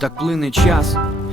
Так плине час,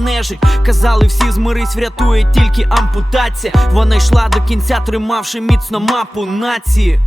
нежить. Казали, всі змирись, врятує тільки ампутація. Вона йшла до кінця, тримавши міцно мапу нації.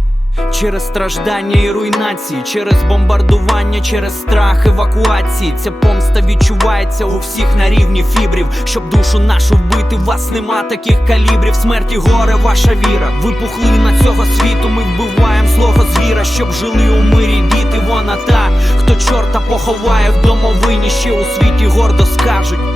Через страждання і руйнації, через бомбардування, через страх евакуації. Ця помста відчувається у всіх на рівні фібрів. Щоб душу нашу вбити, вас нема таких калібрів. Смерті горе, ваша віра. Випухли на цього світу. Ми вбиваємо злого звіра, щоб жили у мирі діти. Вона та, хто чорта поховає в домовині, ще у світі.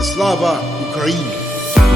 Слава Україні!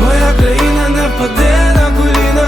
Моя країна не впаде на коліна,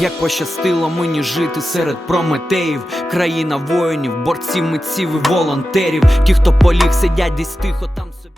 Як пощастило мені жити серед прометеїв, країна воїнів, борців, митців і волонтерів. Ті, хто поліг, сидять десь тихо там собі.